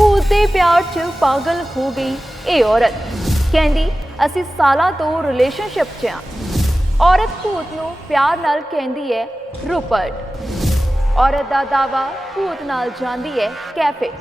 ਭੂਤ ਦੇ ਪਿਆਰ 'ਚ ਪਾਗਲ ਹੋ ਗਈ ਇਹ ਔਰਤ। ਕਹਿੰਦੀ, ਅਸੀਂ ਸਾਲਾਂ ਤੋਂ ਰਿਲੇਸ਼ਨਸ਼ਿਪ 'ਚ ਆ। ਔਰਤ ਭੂਤ ਨੂੰ ਪਿਆਰ ਨਾਲ ਕਹਿੰਦੀ ਹੈ, ਰੂਪਰਟ। ਔਰਤ ਦਾ ਦਾਵਾ ਭੂਤ ਨਾਲ ਜਾਂਦੀ ਹੈ, ਕੈਫੇ।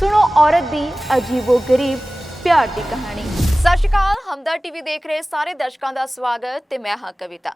ਸੁਣੋ ਔਰਤ ਦੀ ਅਜੀਬੋ-ਗਰੀਬ, ਪਿਆਰ ਦੀ ਕਹਾਣੀ। ਸਤਿ ਸ਼੍ਰੀ ਅਕਾਲ ਹਮਦਰ ਟੀਵੀ ਦੇਖ ਰਹੇ ਸਾਰੇ ਦਰਸ਼ਕਾਂ ਦਾ ਸਵਾਗਤ ਤੇ ਮੈਂ ਹਾਂ ਕਵਿਤਾ।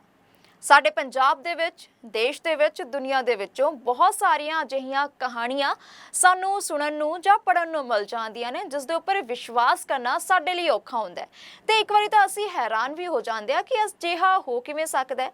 ਸਾਡੇ ਪੰਜਾਬ ਦੇ ਵਿੱਚ, ਦੇਸ਼ ਦੇ ਵਿੱਚ, ਦੁਨੀਆ ਦੇ ਵਿੱਚੋਂ ਬਹੁਤ ਸਾਰੀਆਂ ਅਜਿਹੀਆਂ ਕਹਾਣੀਆਂ ਸਾਨੂੰ ਸੁਣਨ ਨੂੰ ਜਾਂ ਪੜਨ ਨੂੰ ਮਿਲ ਜਾਂਦੀਆਂ ਨੇ, ਜਿਸ ਦੇ ਉੱਪਰ ਵਿਸ਼ਵਾਸ ਕਰਨਾ ਸਾਡੇ ਲਈ ਔਖਾ ਹੁੰਦਾ ਹੈ। ਤੇ ਇੱਕ ਵਾਰੀ ਤਾਂ ਅਸੀਂ ਹੈਰਾਨ ਵੀ ਹੋ ਜਾਂਦੇ ਆ ਕਿ ਅਜਿਹਾ ਹੋ ਕਿਵੇਂ ਸਕਦਾ ਹੈ।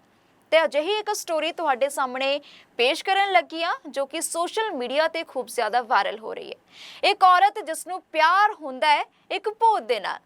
ਤੇ ਅਜਿਹੀ ਇੱਕ ਸਟੋਰੀ ਤੁਹਾਡੇ ਸਾਹਮਣੇ ਪੇਸ਼ ਕਰਨ ਲੱਗੀ ਆ ਜੋ ਕਿ ਸੋਸ਼ਲ ਮੀਡੀਆ ਤੇ ਖੂਬ ਜ਼ਿਆਦਾ ਵਾਇਰਲ ਹੋ ਰਹੀ ਹੈ। ਇੱਕ ਔਰਤ ਜਿਸ ਨੂੰ ਪਿਆਰ ਹੁੰਦਾ ਹੈ, ਇੱਕ ਭੂਤ ਦੇ ਨਾਲ।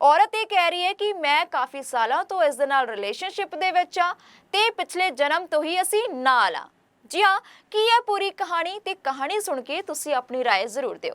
ਔਰਤ ਇਹ ਕਹਿ ਰਹੀ ਹੈ ਕਿ ਮੈਂ ਕਾਫੀ ਸਾਲਾਂ ਤੋਂ ਇਸ ਦੇ ਨਾਲ ਰਿਲੇਸ਼ਨਸ਼ਿਪ ਦੇ ਵਿੱਚ ਆ ਤੇ ਪਿਛਲੇ ਜਨਮ ਤੋਂ ਹੀ ਅਸੀਂ ਨਾਲ ਆ ਜੀ ਹਾਂ ਕੀ ਹੈ ਪੂਰੀ ਕਹਾਣੀ ਤੇ ਕਹਾਣੀ ਸੁਣ ਕੇ ਤੁਸੀਂ ਆਪਣੀ رائے ਜ਼ਰੂਰ ਦਿਓ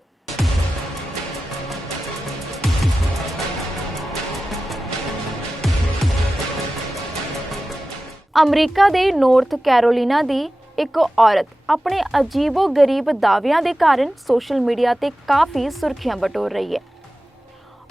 ਅਮਰੀਕਾ ਦੇ ਨਾਰਥ ਕੈਰੋਲੀਨਾ ਦੀ ਇੱਕ ਔਰਤ ਆਪਣੇ ਅਜੀਬੋ-ਗਰੀਬ ਦਾਅਵਿਆਂ ਦੇ ਕਾਰਨ ਸੋਸ਼ਲ ਮੀਡੀਆ ਤੇ ਕਾਫੀ ਸੁਰਖੀਆਂ ਬਟੋਰ ਰਹੀ ਹੈ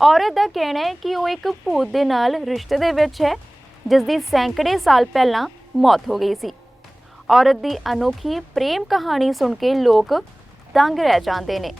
ਔਰਤ ਦਾ ਕਹਿਣਾ ਹੈ ਕਿ ਉਹ ਇੱਕ ਭੂਤ ਦੇ ਨਾਲ ਰਿਸ਼ਤੇ ਦੇ ਵਿੱਚ ਹੈ ਜਿਸ ਦੀ ਸੈਂਕੜੇ ਸਾਲ ਪਹਿਲਾਂ ਮੌਤ ਹੋ ਗਈ ਸੀ। ਔਰਤ ਦੀ ਅਨੋਖੀ ਪ੍ਰੇਮ ਕਹਾਣੀ ਸੁਣ ਕੇ ਲੋਕ ਦੰਗ ਰਹਿ ਜਾਂਦੇ ਨੇ।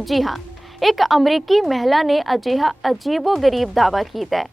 ਜੀ ਹਾਂ, ਇੱਕ ਅਮਰੀਕੀ ਮਹਿਲਾ ਨੇ ਅਜਿਹਾ ਅਜੀਬੋ-ਗਰੀਬ ਦਾਵਾ ਕੀਤਾ ਹੈ।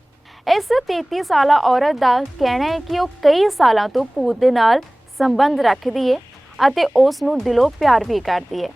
ਇਸ 33 ਸਾਲਾ ਔਰਤ ਦਾ ਕਹਿਣਾ ਹੈ ਕਿ ਉਹ ਕਈ ਸਾਲਾਂ ਤੋਂ ਭੂਤ ਦੇ ਨਾਲ ਸੰਬੰਧ ਰੱਖਦੀ ਹੈ ਅਤੇ ਉਸ ਨੂੰ ਦਿਲੋਂ ਪਿਆਰ ਵੀ ਕਰਦੀ ਹੈ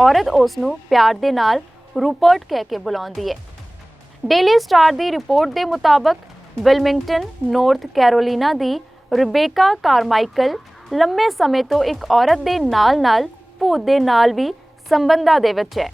ਔਰਤ ਉਸ ਨੂੰ ਪਿਆਰ ਦੇ ਨਾਲ ਰੂਪਰਟ ਕਹਿ ਕੇ ਬੁਲਾਉਂਦੀ ਹੈ ਡੇਲੀ ਸਟਾਰ ਦੀ ਰਿਪੋਰਟ ਦੇ ਮੁਤਾਬਕ ਵਿਲਮਿੰਗਟਨ ਨਾਰਥ ਕੈਰੋਲੀਨਾ ਦੀ ਰਿਬੇਕਾ ਕਾਰਮਾਈਕਲ ਲੰਮੇ ਸਮੇਂ ਤੋਂ ਇੱਕ ਔਰਤ ਦੇ ਨਾਲ-ਨਾਲ ਭੂਤ ਦੇ ਨਾਲ ਵੀ ਸੰਬੰਧਾਂ ਦੇ ਵਿੱਚ ਹੈ।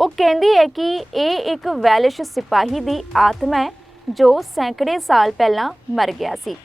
ਉਹ ਕਹਿੰਦੀ ਹੈ ਕਿ ਇਹ ਇੱਕ ਵੈਲਿਸ਼ ਸਿਪਾਹੀ ਦੀ ਆਤਮਾ ਹੈ ਜੋ ਸੈਂਕੜੇ ਸਾਲ ਪਹਿਲਾਂ ਮਰ ਗਿਆ ਸੀ।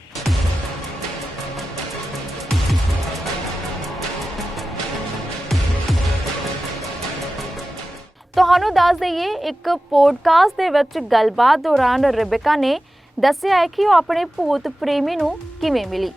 ਤੁਹਾਨੂੰ ਦੱਸ ਦਈਏ, ਇੱਕ ਪੋਡਕਾਸਟ ਦੇ ਵਿੱਚ ਗੱਲਬਾਤ ਦੌਰਾਨ ਰਿਬਿਕਾ ਨੇ ਦੱਸਿਆ ਹੈ ਕਿ ਉਹ ਆਪਣੇ ਭੂਤ ਪ੍ਰੇਮੀ ਨੂੰ ਕਿਵੇਂ ਮਿਲੀ।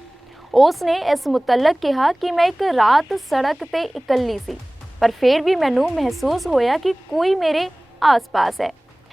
ਉਸ ਨੇ ਇਸ ਮੁਤਲਕ ਕਿਹਾ ਕਿ ਮੈਂ ਇੱਕ ਰਾਤ ਸੜਕ ਤੇ ਇਕੱਲੀ ਸੀ, ਪਰ ਫਿਰ ਵੀ ਮੈਨੂੰ ਮਹਿਸੂਸ ਹੋਇਆ ਕਿ ਕੋਈ ਮੇਰੇ ਆਸ-ਪਾਸ ਹੈ।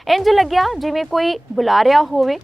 ਇੰਜ ਲੱਗਿਆ ਜਿਵੇਂ ਕੋਈ ਬੁਲਾ ਰਿਹਾ ਹੋਵੇ।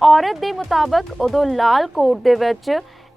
ਔਰਤ ਦੇ ਮੁਤਾਬਕ ਉਦੋਂ ਲਾਲ ਕੋਟ ਦੇ ਵਿੱਚ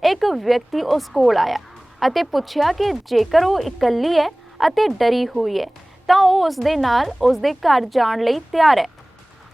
ਇੱਕ ਵਿਅਕਤੀ ਉਸ ਕੋਲ ਆਇਆ ਅਤੇ ਪੁੱਛਿਆ ਕਿ ਜੇਕਰ ਉਹ ਇਕੱਲੀ ਹੈ ਅਤੇ ਡਰੀ ਹੋਈ ਹੈ ਤਾਂ ਉਹ ਉਸ ਦੇ ਨਾਲ ਉਸ ਦੇ ਘਰ ਜਾਣ ਲਈ ਤਿਆਰ ਹੈ।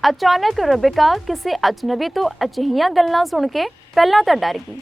ਅਚਾਨਕ ਰਬਿਕਾ ਕਿਸੇ ਅਜਨਬੀ ਤੋਂ ਅਜਿਹੀਆਂ ਗੱਲਾਂ ਸੁਣ ਕੇ ਪਹਿਲਾਂ ਤਾਂ ਡਰ ਗਈ,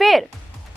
ਫਿਰ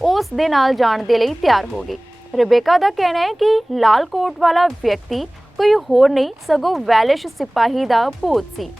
ਉਸ ਦੇ ਨਾਲ ਜਾਣ ਦੇ ਲਈ ਤਿਆਰ ਹੋ ਗਈ। ਰਬੇਕਾ ਦਾ ਕਹਿਣਾ ਹੈ ਕਿ ਲਾਲ ਕੋਟ ਵਾਲਾ ਵਿਅਕਤੀ ਕੋਈ ਹੋਰ ਨਹੀਂ, ਸਗੋਂ ਵੈਲਿਸ਼ ਸਿਪਾਹੀ ਦਾ ਭੂਤ ਸੀ।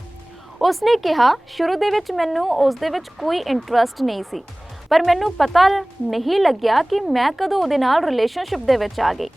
ਉਸਨੇ ਕਿਹਾ, ਸ਼ੁਰੂ ਦੇ ਵਿੱਚ ਮੈਨੂੰ ਉਸ ਦੇ ਵਿੱਚ ਕੋਈ ਇੰਟਰਸਟ ਨਹੀਂ ਸੀ, ਪਰ ਮੈਨੂੰ ਪਤਾ ਨਹੀਂ ਲੱਗਿਆ ਕਿ ਮੈਂ ਕਦੋਂ ਉਹਦੇ ਨਾਲ ਰਿਲੇਸ਼ਨਸ਼ਿਪ ਦੇ ਵਿੱਚ ਆ ਗਈ।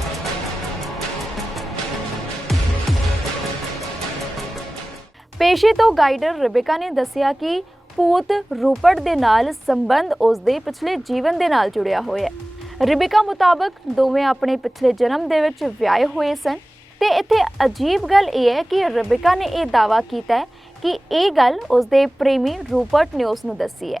ਪੇਸ਼ੇ ਤੋਂ ਗਾਈਡਰ ਰਿਬੇਕਾ ਨੇ ਦੱਸਿਆ ਕਿ ਭੂਤ ਰੂਪਰਟ ਦੇ ਨਾਲ ਸੰਬੰਧ ਉਸ ਦੇ ਪਿਛਲੇ ਜੀਵਨ ਦੇ ਨਾਲ ਜੁੜਿਆ ਹੋਇਆ ਹੈ। ਰਿਬੇਕਾ ਮੁਤਾਬਕ ਦੋਵੇਂ ਆਪਣੇ ਪਿਛਲੇ ਜਨਮ ਦੇ ਵਿੱਚ ਵਿਆਹੇ ਹੋਏ ਸਨ ਤੇ ਇੱਥੇ ਅਜੀਬ ਗੱਲ ਇਹ ਹੈ ਕਿ ਰਿਬੇਕਾ ਨੇ ਇਹ ਦਾਵਾ ਕੀਤਾ ਹੈ ਕਿ ਇਹ ਗੱਲ ਉਸ ਦੇ ਪ੍ਰੇਮੀ ਰੂਪਰਟ ਨੇ ਉਸ ਨੂੰ ਦੱਸੀ ਹੈ।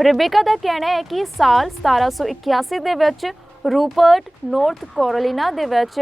ਰਿਬੇਕਾ ਦਾ ਕਹਿਣਾ ਹੈ ਕਿ ਸਾਲ 1781 ਦੇ ਵਿੱਚ ਰੂਪਰਟ ਨਾਰਥ ਕੈਰੋਲੀਨਾ ਦੇ ਵਿੱਚ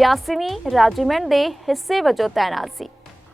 82ਵੀਂ ਰੈਜੀਮੈਂਟ ਦੇ ਹਿੱਸੇ ਵਜੋਂ ਤਾਇਨਾਤ ਸੀ।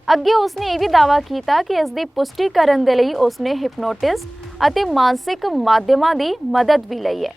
ਅੱਗੇ ਉਸਨੇ ਇਹ ਵੀ ਦਾਅਵਾ ਕੀਤਾ ਕਿ ਇਸ ਦੀ ਪੁਸ਼ਟੀ ਕਰਨ ਦੇ ਲਈ ਉਸਨੇ ਹਿਪਨੋਟਿਸਟ ਅਤੇ ਮਾਨਸਿਕ ਮਾਧਿਅਮਾਂ ਦੀ ਮਦਦ ਵੀ ਲਈ ਹੈ।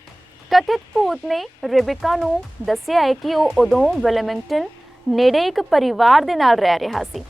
ਕਥਿਤ ਭੂਤ ਨੇ ਰਿਬਿਕਾ ਨੂੰ ਦੱਸਿਆ ਹੈ ਕਿ ਉਹ ਉਦੋਂ ਵਿਲਮਿੰਗਟਨ ਨੇੜੇ ਇੱਕ ਪਰਿਵਾਰ ਦੇ ਨਾਲ ਰਹਿ ਰਿਹਾ ਸੀ।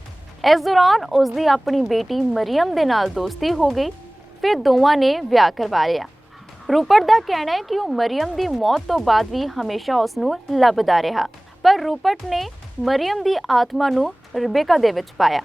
ਇਸ ਦੌਰਾਨ ਉਸ ਦੀ ਆਪਣੀ ਬੇਟੀ ਮਰੀਮ ਦੇ ਨਾਲ ਦੋਸਤੀ ਹੋ ਗਈ, ਫਿਰ ਦੋਵਾਂ ਨੇ ਵਿਆਹ ਕਰਵਾ ਲਿਆ। ਰੂਪਰਟ ਦਾ ਕਹਿਣਾ ਹੈ ਕਿ ਉਹ ਮਰੀਮ ਦੀ ਮੌਤ ਤੋਂ ਬਾਅਦ ਵੀ ਹਮੇਸ਼ਾ ਉਸ ਨੂੰ ਲੱਭਦਾ ਰਿਹਾ। ਪਰ ਰੂਪਰਟ ਨੇ ਮਰੀਮ ਦੀ ਆਤਮਾ ਨੂੰ ਰਿਬੇਕਾ ਦੇ ਵਿੱਚ ਪਾਇਆ।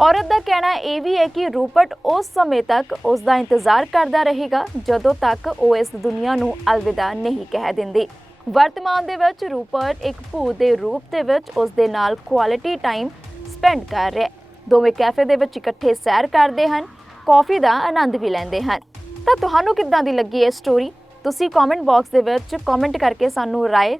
ਔਰਤ ਦਾ ਕਹਿਣਾ ਇਹ ਵੀ ਹੈ ਕਿ ਰੂਪਰਟ ਉਸ ਸਮੇਂ ਤੱਕ ਉਸ ਦਾ ਇੰਤਜ਼ਾਰ ਕਰਦਾ ਰਹੇਗਾ, ਜਦੋਂ ਤੱਕ ਉਹ ਇਸ ਦੁਨੀਆ ਨੂੰ ਅਲਵਿਦਾ ਨਹੀਂ ਕਹਿ ਦਿੰਦੀ। ਵਰਤਮਾਨ ਦੇ ਵਿੱਚ ਰੂਪਰਟ ਇੱਕ ਭੂਤ ਦੇ ਰੂਪ ਦੇ ਵਿੱਚ ਉਸ ਦੇ ਨਾਲ ਕੁਆਲਿਟੀ ਟਾਈਮ ਸਪੈਂਡ ਕਰ ਰਿਹਾ ਹੈ। ਦੋਵੇਂ ਕੈਫੇ ਦੇ ਵਿੱਚ ਇਕੱਠੇ ਸੈਰ ਕਰਦੇ ਹਨ, ਕਾਫੀ ਦਾ ਆਨੰਦ ਵੀ ਲੈਂਦੇ ਹਨ। ਤਾਂ ਤੁਹਾਨੂੰ ਕਿੱਦਾਂ ਦੀ ਲੱਗੀ ਇਹ ਸਟੋਰੀ ਤੁਸੀਂ ਕਮੈਂਟ ਬਾਕਸ ਦੇ ਵਿੱਚ ਕਮੈਂਟ ਕਰਕੇ ਸਾਨੂੰ ਰਾਏ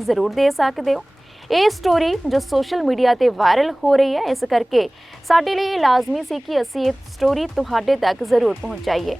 ਜ਼ਰੂਰ ਦੇ ਸਕਦੇ ਹੋ। ਇਹ ਸਟੋਰੀ ਜੋ ਸੋਸ਼ਲ ਮੀਡੀਆ ਤੇ ਵਾਇਰਲ ਹੋ ਰਹੀ ਹੈ, ਇਸ ਕਰਕੇ ਸਾਡੇ ਲਈ ਇਹ ਲਾਜ਼ਮੀ ਸੀ ਕਿ ਅਸੀਂ ਇਹ ਸਟੋਰੀ ਤੁਹਾਡੇ ਤੱਕ ਜ਼ਰੂਰ ਪਹੁੰਚਾਈਏ।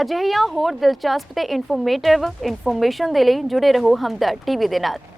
ਅਜਿਹੀਆਂ ਹੋਰ ਦਿਲਚਸਪ ਤੇ ਇਨਫੋਰਮੇਟਿਵ ਇਨਫੋਰਮੇਸ਼ਨ ਦੇ ਲਈ ਜੁੜੇ ਰਹੋ ਹਮਦਰ ਟੀਵੀ ਦੇ ਨਾਲ।